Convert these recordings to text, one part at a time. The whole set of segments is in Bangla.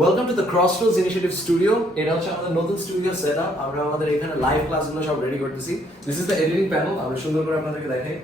Welcome to the Crossroads Initiative studio এটা হচ্ছে আমাদের নতুন স্টুডিও সেট আমরা আমাদের এখানে লাইভ ক্লাসগুলো সব রেডি করতেছি। This is the editing panel আমরা সুন্দর করে আপনাদেরকে দেখাই।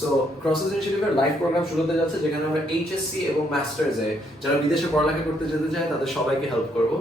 সো ক্রসরোডস ইনিশিয়েটিভের লাইভ প্রোগ্রাম শুরু হতে যাচ্ছে, যেখানে আমরা এইচএসসি এবং মাস্টার্সে যারা বিদেশে পড়ালেখা করতে যেতে চায়, তাদের সবাইকে হেল্প করব।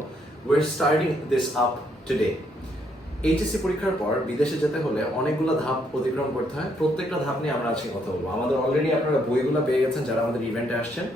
We are starting this up today HSC পরীক্ষার পর বিদেশে যেতে হলে অনেকগুলো ধাপ অতিক্রম করতে হয়। প্রত্যেকটা ধাপ নিয়ে আমরা আজকে কথা বলব। আমাদের অলরেডি আপনারা বইগুলো পেয়ে গেছেন যারা আমাদের ইভেন্টে আসছেন।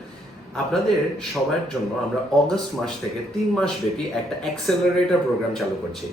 আপনাদের সবার জন্য আমরা অগস্ট মাস থেকে তিন মাস ব্যাপী একটা অ্যাক্সেলারেটর প্রোগ্রাম চালু করছি।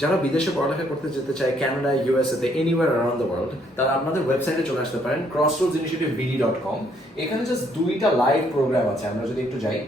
যারা বিদেশে পড়ালেখা করতে যেতে চায় কানাডা ইউএসএ তে এনিওয়ার অ্যারাউন্ড দ্য ওয়ার্ল্ড তারা আপনাদের ওয়েবসাইটে চলে আসতে পারেন cross Crossroads Initiative BD dot com এখানে জাস্ট দুইটা লাইভ প্রোগ্রাম আছে, আমরা যদি একটু যাই।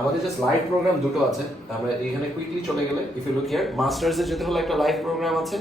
আমাদের জাস্ট লাইভ প্রোগ্রাম দুটো আছে। আমরা এখানে কুইকলি চলে গেলে ইফ ইউ লুক হিয়ার মাস্টার্সে যেতে হলে একটা লাইভ প্রোগ্রাম আছে।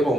এবং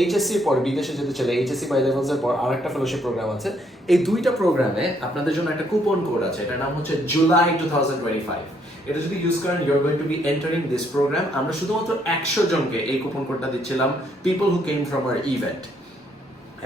এইচএসসি পর, বিদেশে যেতে চলে এইচএসসি বাই লেভেলস এর পর আরেকটা ফেলোশিপ প্রোগ্রাম আছে। এই দুইটা প্রোগ্রামে আপনাদের জন্য একটা কুপন কোড আছে, এটার নাম হচ্ছে July two thousand twenty five এটা যদি ইউজ করেন your given to be entering this program আমরা শুধুমাত্র একশো জনকে এই কুপন কোডটা দিচ্ছিলাম people who came from our event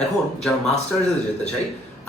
এখন, যারা মাস্টার্সে যেতে চাই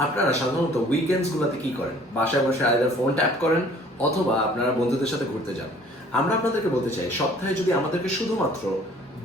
আপনারা সাধারণত উইকেন্ডস গুলোতে কি করেন? বাসায় বসে আইদার ফোন ট্যাপ করেন অথবা আপনারা বন্ধুদের সাথে ঘুরতে যান। আমরা আপনাদেরকে বলতে চাই, সপ্তাহে যদি আমাদেরকে শুধুমাত্র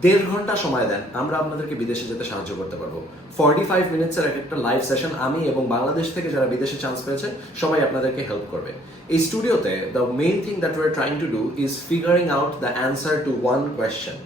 দেড় ঘণ্টা সময় দেন, আমরা আপনাদেরকে বিদেশে যেতে সাহায্য করতে পারব। ফর্টি ফাইভ মিনিটসের এক একটা লাইভ সেশন আমি এবং বাংলাদেশ থেকে যারা বিদেশে চান্স পেয়েছে, সবাই আপনাদেরকে হেল্প করবে। এই স্টুডিওতে the main thing that we're trying to do is figuring out the answer to one question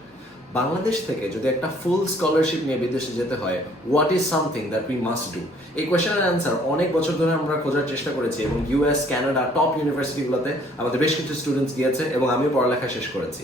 Bangladesh থেকে যদি একটা ফুল স্কলারশিপ নিয়ে বিদেশে যেতে হয় what is something that we must do এই কোয়েশ্চেনের অ্যান্সার অনেক বছর ধরে আমরা খোঁজার চেষ্টা করেছি এবং ইউএস কানাডা টপ ইউনিভার্সিটিগুলোতে আমাদের বেশ কিছু স্টুডেন্টস গিয়েছে এবং আমিও পড়ালেখা শেষ করেছি।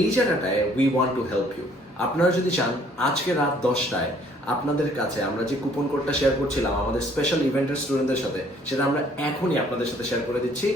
এই জায়গাটায় we want to help you আপনারা যদি চান, আজকে রাত দশটায় আপনাদের কাছে আমরা যে কুপন কোডটা শেয়ার করছিলাম, আমাদের স্পেশাল ইভেন্টের স্টুডেন্টদের সাথে, সেটা আমরা এখনই আপনাদের সাথে শেয়ার করে দিচ্ছি।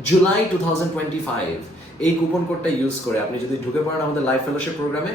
July two thousand twenty five এই কুপন কোডটা ইউজ করে আপনি যদি ঢুকে পড়েন আমাদের লাইফ ফেলোশিপ প্রোগ্রামে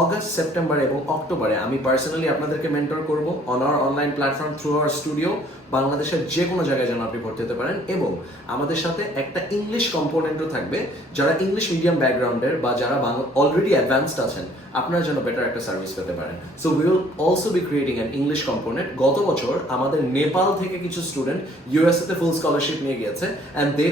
অগস্ট সেপ্টেম্বর এবং অক্টোবরে আমি পার্সোনালি আপনাদেরকে মেন্টর করব on our online platform through our studio বাংলাদেশের যে কোনো জায়গায় যেন আপনি ভর্তি হতে পারেন এবং আমাদের সাথে একটা ইংলিশ কম্পোনেন্টও থাকবে, যারা ইংলিশ মিডিয়াম ব্যাকগ্রাউন্ডের বা যারা অলরেডি অ্যাডভান্সড আছেন আপনারা যেন বেটার একটা সার্ভিস পেতে পারেন। So we will also be creating an English component গত বছর আমাদের নেপাল থেকে কিছু স্টুডেন্ট ইউএসএ তে ফুল স্কলারশিপ নিয়ে গিয়েছে and they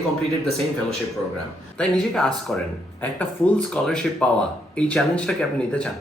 completed the same fellowship program তাই নিজেকে আস করেন, একটা ফুল স্কলারশিপ পাওয়া, এই চ্যালেঞ্জটাকে আপনি নিতে চান?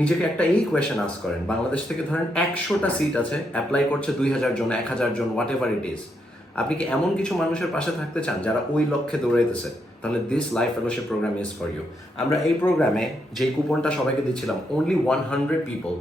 নিজেকে একটা এই কোয়েশ্চেন আস করেন। বাংলাদেশ থেকে ধরেন একশোটা সিট আছে অ্যাপ্লাই করছে দুই হাজার জন, এক হাজার জন হোয়াট এভার ইট ইজ আপনি কি এমন কিছু মানুষের পাশে থাকতে চান যারা ওই লক্ষ্যে দৌড়াইতেছে? তাহলে this life fellowship program is for you আমরা এই প্রোগ্রামে যে কুপনটা সবাইকে দিচ্ছিলাম অনলি ওয়ান হান্ড্রেড পিপল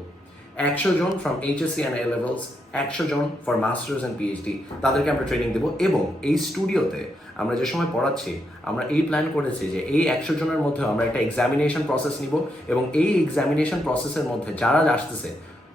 একশো জন from HSC and A levels একশো জন ফর মাস্টার্স অ্যান্ড পিএইচডি তাদেরকে আমরা ট্রেনিং দেবো এবং এই স্টুডিওতে আমরা যে সময় পড়াচ্ছি, আমরা এই প্ল্যান করেছি যে এই একশো জনের মধ্যে আমরা একটা এক্সামিনেশন প্রসেস নিব এবং এই এক্সামিনেশন প্রসেসের মধ্যে যারা আসতেছে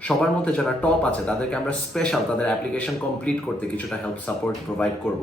সবার মধ্যে যারা টপ আছে, তাদেরকে আমরা স্পেশাল তাদের অ্যাপ্লিকেশন কমপ্লিট করতে কিছুটা হেল্প সাপোর্ট প্রোভাইড করব।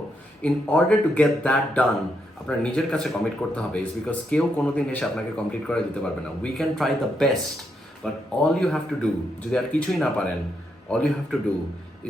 In order to get that done আপনার নিজের কাছে কমিট করতে হবে। ইজ বিকজ কেউ কোনোদিন এসে আপনাকে কমপ্লিট করে দিতে পারবে না। We can try the best but all you have to do যদি আর কিছুই না পারেন all you have to do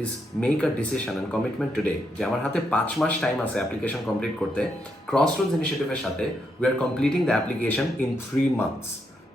is make a decision and commitment today যে আমার হাতে পাঁচ মাস টাইম আছে অ্যাপ্লিকেশন কমপ্লিট করতে। ক্রস রোডস ইনিশিয়েটিভের সাথে we are completing the application in three months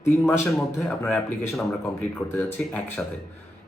তিন মাসের মধ্যে আপনার অ্যাপ্লিকেশন আমরা কমপ্লিট করতে যাচ্ছি একসাথে।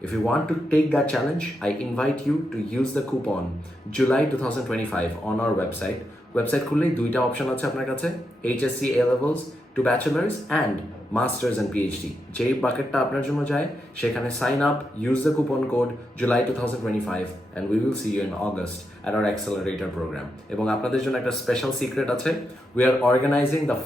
If you want to take that challenge, I invite you to use the coupon July 2025 on our website. Website খুললেই দুইটা অপশন আছে আপনার কাছে HSC A levels to bachelors and masters and PhD যেই বাকেটটা আপনার জন্য যায় সেখানে sign up use the coupon code July two thousand twenty five and we will see you in August at our accelerator program এবং আপনাদের জন্য একটা স্পেশাল সিক্রেট আছে we are organizing the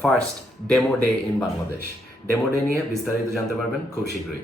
first demo day in Bangladesh demo day নিয়ে বিস্তারিত জানতে পারবেন খুব শীঘ্রই।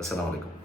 আসসালামু আলাইকুম।